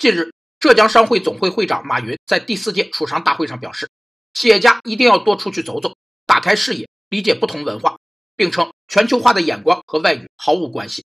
近日，浙江商会总会会长马云在第四届楚商大会上表示，企业家一定要多出去走走，打开视野，理解不同文化，并称全球化的眼光和外语毫无关系。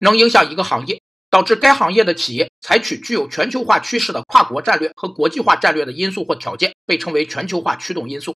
能影响一个行业，导致该行业的企业采取具有全球化趋势的跨国战略和国际化战略的因素或条件，被称为全球化驱动因素。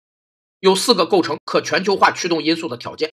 有四个构成可全球化驱动因素的条件：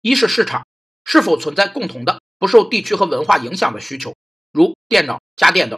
一是市场是否存在共同的不受地区和文化影响的需求，如电脑、家电等。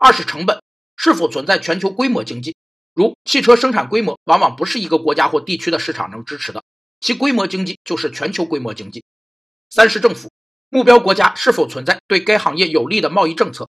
二是成本是否存在全球规模经济，如汽车生产规模往往不是一个国家或地区的市场能支持的，其规模经济就是全球规模经济。三是政府目标国家是否存在对该行业有利的贸易政策。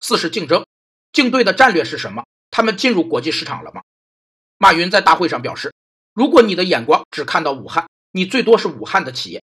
四是竞争竞对的战略是什么？他们进入国际市场了吗？马云在大会上表示，如果你的眼光只看到武汉，你最多是武汉的企业；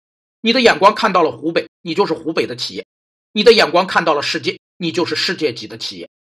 你的眼光看到了湖北，你就是湖北的企业；你的眼光看到了世界，你就是世界级的企业。